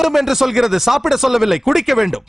வேண்டும் என்று சொல்கிறது. சாப்பிட சொல்லவில்லை குடிக்க வேண்டும்.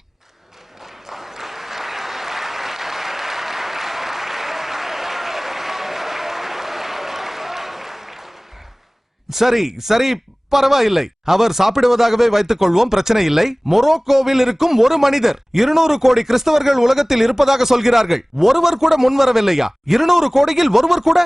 சரி சரி பரவாயில்லை. அவர் சாப்பிடுவதாகவே வைத்துக் கொள்வோம் பிரச்சனை இல்லை. மொரோக்கோவில் இருக்கும் ஒரு மனிதர் இருநூறு கோடி கிறிஸ்தவர்கள் உலகத்தில் இருப்பதாக சொல்கிறார்கள். ஒருவர் கூட முன்வரவில்லையா? இருநூறு கோடியில் ஒருவர் கூட?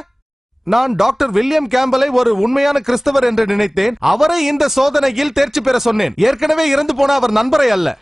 நான் டாக்டர் வில்லியம் கேம்பலை ஒரு உண்மையான கிறிஸ்தவர் என்று நினைத்தேன். அவரை இந்த சோதனையில் தேர்ச்சி பெற சொன்னேன். ஏற்கனவே இறந்து போன அவர் நண்பரை அல்ல.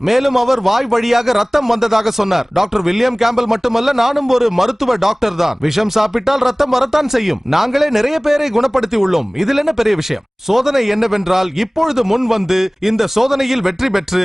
மேலும் அவர் வாய் வழியாக ரத்தம் வந்ததாக சொன்னார். டாக்டர் வில்லியம் கேம்பல் மட்டுமல்ல நானும் ஒரு மருத்துவ டாக்டர் தான். விஷம் சாப்பிட்டால் ரத்தம் வரத்தான் செய்யும். நாங்களே நிறைய பேரை குணப்படுத்தி உள்ளோம். இதில் என்ன பெரிய விஷயம்? சோதனை என்னவென்றால் இப்பொழுது முன் வந்து இந்த சோதனையில் வெற்றி பெற்று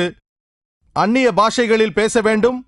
அந்நிய பாஷைகளில் பேச வேண்டும்.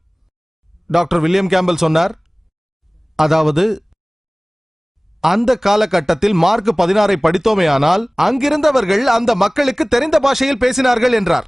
டாக்டர் வில்லியம் கேம்பல் சொன்னார். அதாவது அந்த காலகட்டத்தில் மார்க் பதினாறை படித்தோமேயானால் அங்கிருந்தவர்கள் அந்த மக்களுக்கு தெரிந்த பாஷையில் பேசினார்கள் என்றார்.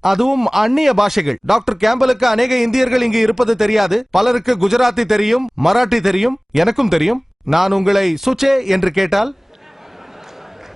அதுவும் அந்நிய பாஷைகள். டாக்டர் கேம்பலுக்கு அநேக இந்தியர்கள் இங்கு இருப்பது தெரியாது. பலருக்கு குஜராத்தி தெரியும் மராட்டி தெரியும் எனக்கும் தெரியும். நான் உங்களை சுச்சே என்று கேட்டால்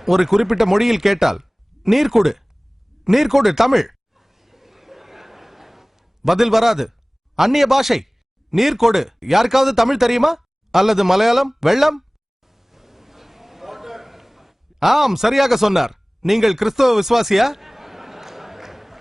ஒரு குறிப்பிட்ட மொழியில் கேட்டால் நீர் கொடு நீர் கொடு தமிழ். பதில் வராது. அந்நிய பாஷை. நீர் கொடு. யாருக்காவது தமிழ் தெரியுமா? அல்லது மலையாளம்? வெள்ளம்? ஆம் சரியாக சொன்னார். நீங்கள் கிறிஸ்தவ விசுவாசியா?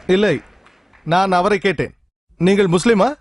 இல்லை. நான் அவரை கேட்டேன். நீங்கள் முஸ்லிமா?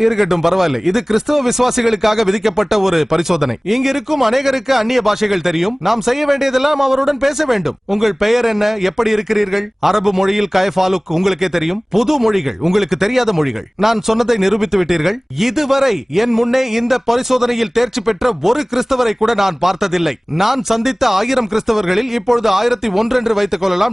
இருக்கட்டும் பரவாயில்லை. இது கிறிஸ்தவ விசுவாசிகளுக்காக விதிக்கப்பட்ட ஒரு பரிசோதனை. இங்க இருக்கும் அநேகருக்கு அந்நிய பாஷைகள் தெரியும். நாம் செய்ய வேண்டியதெல்லாம் அவருடன் பேச வேண்டும். உங்கள் பெயர் என்ன? எப்படி இருக்கிறீர்கள்? அரபு மொழியில் கயஃபாலுக் உங்களுக்கே தெரியும். புது மொழிகள் உங்களுக்கு தெரியாத மொழிகள். நான் சொன்னதை நிரூபித்து விட்டீர்கள். இதுவரை என் முன்னே இந்த பரிசோதனையில் தேர்ச்சி பெற்ற ஒரு கிறிஸ்தவரை கூட நான் பார்த்ததில்லை. நான் சந்தித்த ஆயிரம் கிறிஸ்தவர்களில் இப்பொழுது ஆயிரத்தி ஒன்று என்று வைத்துக் கொள்ளலாம்.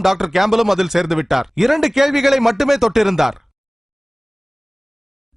டாக்டர் கேம்பலும் அதில் சேர்ந்து விட்டார். இரண்டு கேள்விகளை மட்டுமே தொட்டிருந்தார்.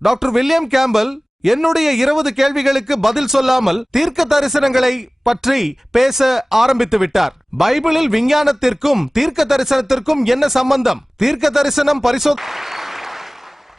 டாக்டர் வில்லியம் கேம்பல் என்னுடைய இருபது கேள்விகளுக்கு பதில் சொல்லாமல் தீர்க்க தரிசனங்களை பற்றி பேச ஆரம்பித்து விட்டார். பைபிளில் விஞ்ஞானத்திற்கும் தீர்க்க தரிசனத்திற்கும் என்ன சம்பந்தம்? தீர்க்க தரிசனம் பரிசோ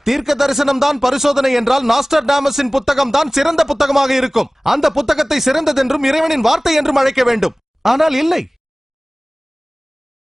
தீர்க்க தரிசனம் தான் பரிசோதனை என்றால் நாஸ்டர் டாமஸின் புத்தகம் தான் சிறந்த புத்தகமாக இருக்கும். அந்த புத்தகத்தை சிறந்ததென்றும் இறைவனின் வார்த்தை என்றும் அழைக்க வேண்டும். ஆனால் இல்லை.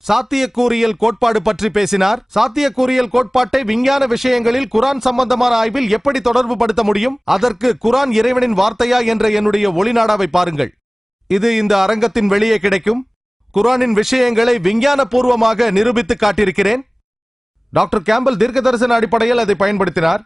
சாத்தியக்கூறியல் கோட்பாடு பற்றி பேசினார். சாத்தியக்கூறியல் கோட்பாட்டை விஞ்ஞான விஷயங்களில் குரான் சம்பந்தமான ஆய்வில் எப்படி தொடர்பு படுத்த முடியும்? அதற்கு குரான் இறைவனின் வார்த்தையா என்ற என்னுடைய ஒளிநாடாவை பாருங்கள். இது இந்த அரங்கத்தின் வெளியே கிடைக்கும். குரானின் விஷயங்களை விஞ்ஞான பூர்வமாக நிரூபித்து காட்டியிருக்கிறேன். டாக்டர் கேம்பல் தீர்க்க தரிசன அடிப்படையில் அதை பயன்படுத்தினார்.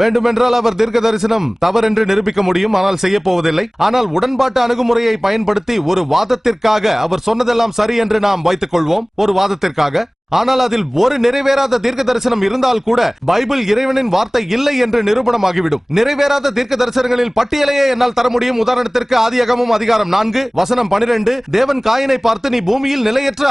வேண்டுமென்றால் அவர் தீர்க்க தரிசனம் தவறென்று நிரூபிக்க முடியும் ஆனால் செய்ய போவதில்லை. ஆனால் உடன்பாட்டு அணுகுமுறையை பயன்படுத்தி ஒரு வாதத்திற்காக அவர் சொன்னதெல்லாம் சரி என்று நாம் வைத்துக் கொள்வோம். ஒரு வாதத்திற்காக. ஆனால் அதில் ஒரு நிறைவேறாத தீர்க்க தரிசனம் இருந்தால் கூட பைபிள் இறைவனின் வார்த்தை இல்லை என்று நிரூபணமாகிவிடும். நிறைவேறாத தீர்க்க தரிசனங்களின் பட்டியலையே என்னால் தர முடியும். உதாரணத்திற்கு ஆதியகமும் அதிகாரம் நான்கு வசனம் பனிரெண்டு தேவன் காயினை பார்த்து நீ பூமியில் நிலையற்ற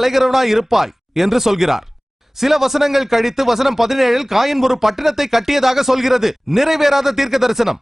அலைகிறவனாய் இருப்பாய் என்று சொல்கிறார். சில வசனங்கள் கழித்து வசனம் பதினேழில் காயின் ஒரு பட்டணத்தை கட்டியதாக சொல்கிறது. நிறைவேறாத தீர்க்க தரிசனம்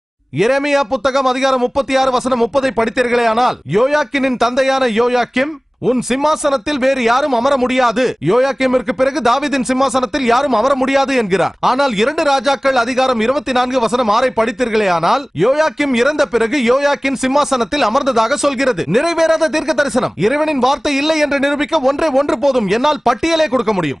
எரேமியா புத்தகம் அதிகாரம் முப்பத்தி ஆறு வசனம் முப்பதை படித்தீர்களே ஆனால் யோயாக்கினின் தந்தையான யோயாக்கிம் உன் சிம்மாசனத்தில் வேறு யாரும் அமர முடியாது. யோயாக்கிமிற்கு பிறகு தாவிதின் சிம்மாசனத்தில் யாரும் அமர முடியாது என்கிறார். ஆனால் இரண்டு ராஜாக்கள் அதிகாரம் இருபத்தி நான்கு வசனம் ஆறை படித்தீர்களே ஆனால் யோயாக்கிம் இறந்த பிறகு யோயாக்கின் சிம்மாசனத்தில் அமர்ந்ததாக சொல்கிறது. நிறைவேறாத தீர்க்க தரிசனம். இறைவனின் வார்த்தை இல்லை என்று நிரூபிக்க ஒன்றே ஒன்று போதும். என்னால் பட்டியலே கொடுக்க முடியும்.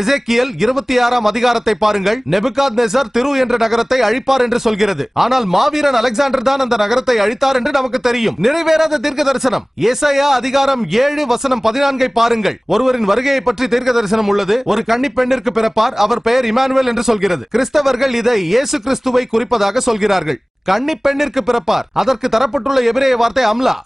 எசேக்கியல் இருபத்தி ஆறாம் அதிகாரத்தை பாருங்கள். நெபுகாத் நெசர் திரு என்ற நகரத்தை அழிப்பார் என்று சொல்கிறது. ஆனால் மாவீரன் அலெக்சாண்டர் தான் அந்த நகரத்தை அழித்தார் என்று நமக்கு தெரியும். நிறைவேறாத தீர்க்க தரிசனம். எசையா அதிகாரம் ஏழு வசனம் பதினான்கை பாருங்கள். ஒருவரின் வருகையை பற்றி தீர்க்க தரிசனம் உள்ளது. ஒரு கன்னி பெண்ணிற்கு பிறப்பார். அவர் பெயர் இமானுவேல் என்று சொல்கிறது. கிறிஸ்தவர்கள் இதை இயேசு கிறிஸ்துவை குறிப்பதாக சொல்கிறார்கள். கன்னி பெண்ணிற்கு பிறப்பார். அதற்கு தரப்பட்டுள்ள எபிரேய வார்த்தை அம்லா.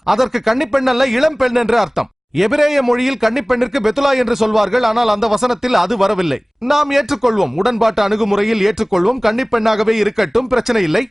அதற்கு கன்னி பெண் அல்ல இளம் பெண் என்று அர்த்தம். எபிரேய மொழியில் கன்னி பெண்ணிற்கு பெத்துலா என்று சொல்வார்கள். ஆனால் அந்த வசனத்தில் அது வரவில்லை. நாம் ஏற்றுக்கொள்வோம். உடன்பாட்டு அணுகுமுறையில் ஏற்றுக்கொள்வோம். கன்னி பெண்ணாகவே இருக்கட்டும். பிரச்சனை இல்லை.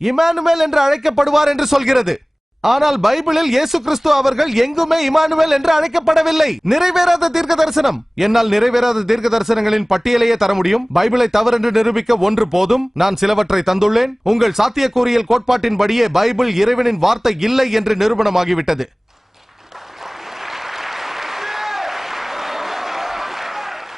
இமானுவேல் என்று அழைக்கப்படுவார் என்று சொல்கிறது. ஆனால் பைபிளில் இயேசு கிறிஸ்து அவர்கள் எங்குமே இமானுவேல் என்று அழைக்கப்படவில்லை. நிறைவேறாத தீர்க்க தரிசனம் என்னால் நிறைவேறாத தீர்க்க தரிசனங்களின் பட்டியலையே தர முடியும். பைபிளை தவறென்று நிரூபிக்க ஒன்று போதும். நான் சிலவற்றை தந்துள்ளேன். உங்கள் சாத்தியக்கூறியல் கோட்பாட்டின்படியே பைபிள் இறைவனின் வார்த்தை இல்லை என்று நிரூபணமாகிவிட்டது.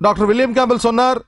டாக்டர் வில்லியம் கேம்பல் சொன்னார்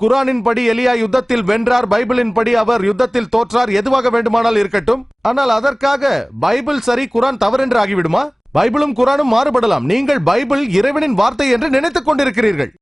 குரானின் படி எலியா யுத்தத்தில் வென்றார் பைபிளின் படி அவர் யுத்தத்தில் தோற்றார் எதுவாக வேண்டுமானால் இருக்கட்டும். ஆனால் அதற்காக பைபிள் சரி குரான் தவறென்று ஆகிவிடுமா? பைபிளும் குரானும் மாறுபடலாம். நீங்கள் பைபிள் இறைவனின் வார்த்தை என்று நினைத்துக் கொண்டிருக்கிறீர்கள்.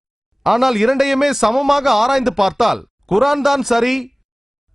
ஆனால் இரண்டையுமே சமமாக ஆராய்ந்து பார்த்தால் குரான் தான் சரி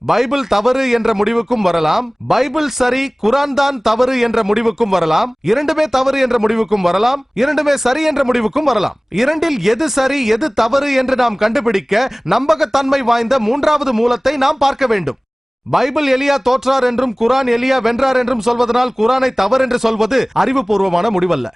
பைபிள் தவறு என்ற முடிவுக்கும் வரலாம். பைபிள் சரி குரான் தான் தவறு என்ற முடிவுக்கும் வரலாம். இரண்டுமே தவறு என்ற முடிவுக்கும் வரலாம். இரண்டுமே சரி என்ற முடிவுக்கும் வரலாம். இரண்டில் எது சரி எது தவறு என்று நாம் கண்டுபிடிக்க நம்பகத்தன்மை வாய்ந்த மூன்றாவது மூலத்தை நாம் பார்க்க வேண்டும். பைபிள் எலியா தோற்றார் என்றும் குரான் எலியா வென்றார் என்றும் சொல்வதனால் குரானை தவறு என்று சொல்வது அறிவுபூர்வமான முடிவல்ல.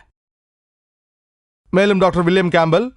மேலும் டாக்டர் வில்லியம் கேம்பல்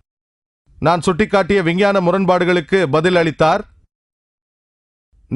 நான் சுட்டிக்காட்டிய விஞ்ஞான முரண்பாடுகளுக்கு பதில் அளித்தார்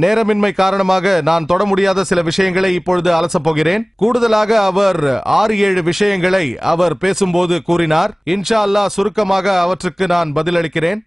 நேரமின்மை காரணமாக நான் தொட முடியாத சில விஷயங்களை இப்பொழுது அலசப் போகிறேன். கூடுதலாக அவர் ஆறு ஏழு விஷயங்களை அவர் பேசும்போது கூறினார். இன்ஷா அல்லாஹ் சுருக்கமாக அவற்றுக்கு நான் பதிலளிக்கிறேன்.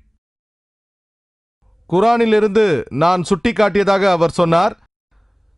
குரானிலிருந்து நான் சுட்டிக்காட்டியதாக அவர் சொன்னார்.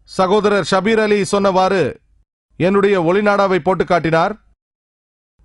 சகோதரர் ஷபீர் அலி சொன்னவாறு என்னுடைய ஒளிநாடாவை போட்டு காட்டினார்.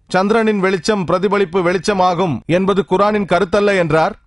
சந்திரனின் வெளிச்சம் பிரதிபலிப்பு வெளிச்சமாகும் என்பது குரானின் கருத்தல்ல என்றார்.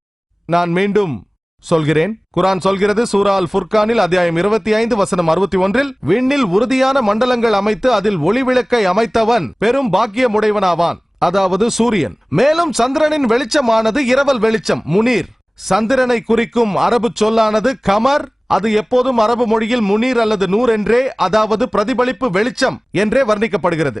நான் மீண்டும் சொல்கிறேன். குரான் சொல்கிறது சூரா அல் ஃபுர்கானில் அத்தியாயம் இருபத்தி ஐந்து வசனம் அறுபத்தி ஒன்றில் விண்ணில் உறுதியான மண்டலங்கள் அமைத்து அதில் ஒளி விளக்கை அமைத்தவன் பெரும் பாக்கியமுடையவனாவான். அதாவது சூரியன். மேலும் சந்திரனின் வெளிச்சமானது இரவல் வெளிச்சம் முனீர். சந்திரனை குறிக்கும் அரபு சொல்லானது கமர். அது எப்போதும் அரபு மொழியில் முனீர் அல்லது நூர் என்றே அதாவது பிரதிபலிப்பு வெளிச்சம் என்றே வர்ணிக்கப்படுகிறது.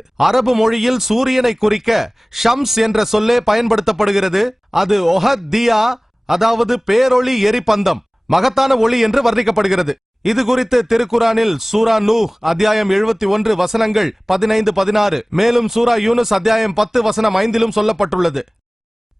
அரபு மொழியில் சூரியனை குறிக்க ஷம்ஸ் என்ற சொல்லே பயன்படுத்தப்படுகிறது. அது ஒஹத் தியா அதாவது பேரொளி எரிபந்தம் மகத்தான ஒளி என்று வர்ணிக்கப்படுகிறது. இது குறித்து திருக்குரானில் சூரா நூஹ் அத்தியாயம் எழுபத்தி ஒன்று வசனங்கள் பதினைந்து பதினாறு மேலும் சூரா யூனுஸ் அத்தியாயம் பத்து வசனம் ஐந்திலும் சொல்லப்பட்டுள்ளது.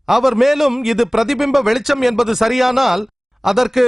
அவர் மேலும் இது பிரதிபிம்ப வெளிச்சம் என்பது சரியானால் அதற்கு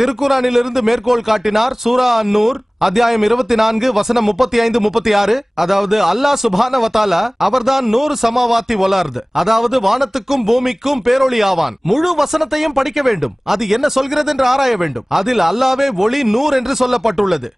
திருக்குறானிலிருந்து மேற்கோள் காட்டினார் சூரா அன்னூர் அத்தியாயம் இருபத்தி நான்கு வசனம் முப்பத்தி ஐந்து முப்பத்தி ஆறு அதாவது அல்லாஹ் சுபான வத்தாலா அவர்தான் நூறு சமாவாத்தி ஒலார்து அதாவது வானத்துக்கும் பூமிக்கும் பேரொளி ஆவான். முழு வசனத்தையும் படிக்க வேண்டும். அது என்ன சொல்கிறது என்று ஆராய வேண்டும். அதில் அல்லாவே ஒளி நூறு என்று சொல்லப்பட்டுள்ளது.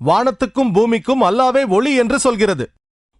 வானத்துக்கும் பூமிக்கும் அல்லாவே ஒளி என்று சொல்கிறது.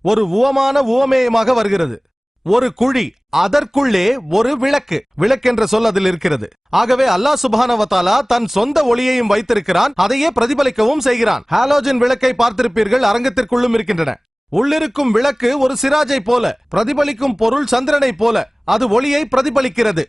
ஒரு உவமான உவமேயமாக வருகிறது. ஒரு குழி அதற்குள்ளே ஒரு விளக்கு. விளக்கென்ற சொல் அதில் இருக்கிறது. ஆகவே அல்லாஹ் சுபானவத்தாலா தன் சொந்த ஒளியையும் வைத்திருக்கிறான் அதையே பிரதிபலிக்கவும் செய்கிறான். ஹாலோஜன் விளக்கை பார்த்திருப்பீர்கள் அரங்கத்திற்குள்ளும் இருக்கின்றன. உள்ளிருக்கும் விளக்கு ஒரு சிராஜை போல பிரதிபலிக்கும் பொருள் சந்திரனை போல அது ஒளியை பிரதிபலிக்கிறது.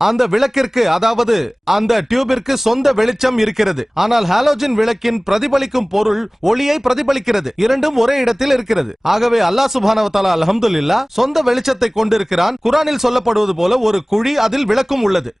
அந்த விளக்கிற்கு அதாவது அந்த டியூபிற்கு சொந்த வெளிச்சம் இருக்கிறது. ஆனால் ஹாலோஜின் விளக்கின் பிரதிபலிக்கும் பொருள் ஒளியை பிரதிபலிக்கிறது. இரண்டும் ஒரே இடத்தில் இருக்கிறது. ஆகவே அல்லாஹ் சுபானவத்தாலா அல்ஹம்துலில்லா சொந்த வெளிச்சத்தை கொண்டிருக்கிறான். குரானில் சொல்லப்படுவது போல ஒரு குழி அதில் விளக்கும் உள்ளது.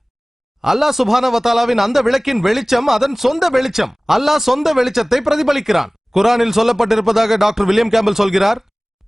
அல்லாஹ் சுபானவத்தாலாவின் அந்த விளக்கின் வெளிச்சம் அதன் சொந்த வெளிச்சம். அல்லாஹ் சொந்த வெளிச்சத்தை பிரதிபலிக்கிறான். குரானில் சொல்லப்பட்டிருப்பதாக டாக்டர் வில்லியம் கேம்பல் சொல்கிறார்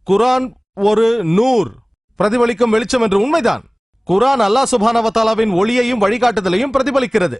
குரான் ஒரு நூர் பிரதிபலிக்கும் வெளிச்சம் என்று உண்மைதான். குரான் அல்லாஹ் சுபானவத்தாலாவின் ஒளியையும் வழிகாட்டுதலையும் பிரதிபலிக்கிறது.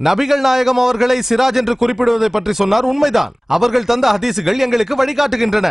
நபிகள் நாயகம் அவர்களை சிராஜ் என்று குறிப்பிடுவதை பற்றி சொன்னார். உண்மைதான். அவர்கள் தந்த ஹதீசுகள் எங்களுக்கு வழிகாட்டுகின்றன.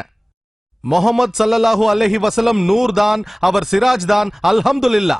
முகமது சல்லல்லாஹு அல்லஹி வசலம் நூர் தான் அவர் சிராஜ் தான். அல்ஹம்துல்லா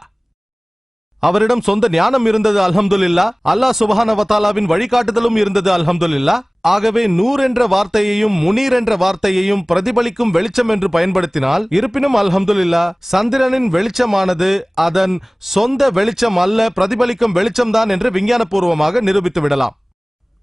அவரிடம் சொந்த ஞானம் இருந்தது அல்ஹம்துல்லா அல்லாஹ் சுபஹான வத்தாலாவின் வழிகாட்டுதலும் இருந்தது அல்ஹம்துல்லா ஆகவே நூர் என்ற வார்த்தையையும் முனீர் என்ற வார்த்தையையும் பிரதிபலிக்கும் வெளிச்சம் என்று பயன்படுத்தினால் இருப்பினும் அல்ஹம்துல்லா சந்திரனின் வெளிச்சமானது அதன் சொந்த வெளிச்சம் அல்ல பிரதிபலிக்கும் வெளிச்சம்தான் என்று விஞ்ஞானபூர்வமாக நிரூபித்து விடலாம்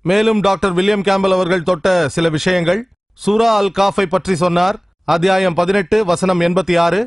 மேலும் டாக்டர் வில்லியம் கேம்பல் அவர்கள் தொட்ட சில விஷயங்கள் சூரா அல் காஃபை பற்றி சொன்னார் அத்தியாயம் பதினெட்டு வசனம் எண்பத்தி ஆறு.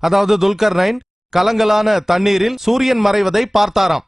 அதாவது துல்கர் நைன் கலங்கலான தண்ணீரில் சூரியன் மறைவதை பார்த்தாராம்.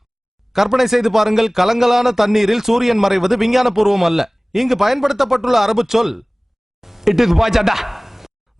கற்பனை செய்து பாருங்கள் கலங்கலான தண்ணீரில் சூரியன் மறைவது விஞ்ஞானபூர்வம் அல்ல. இங்கு பயன்படுத்தப்பட்டுள்ள அரபு சொல்.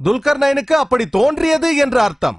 துல்கர் நைனுக்கு அப்படி தோன்றியது என்று அர்த்தம்.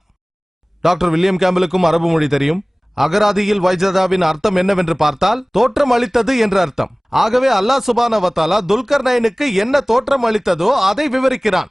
டாக்டர் வில்லியம் கேம்பலுக்கும் அரபு மொழி தெரியும். அகராதியில் வைஜதாவின் அர்த்தம் என்னவென்று பார்த்தால் தோற்றம் அளித்தது என்று அர்த்தம். ஆகவே அல்லாஹ் சுபான வத்தாலா துல்கர் நைனுக்கு என்ன தோற்றம் அளித்ததோ அதை விவரிக்கிறான்.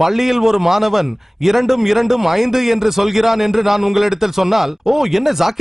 பள்ளியில் ஒரு மாணவன் இரண்டும் இரண்டும் ஐந்து என்று சொல்கிறான் என்று நான் உங்களிடத்தில் சொன்னால் ஓ என்ன ஜாக்கிர்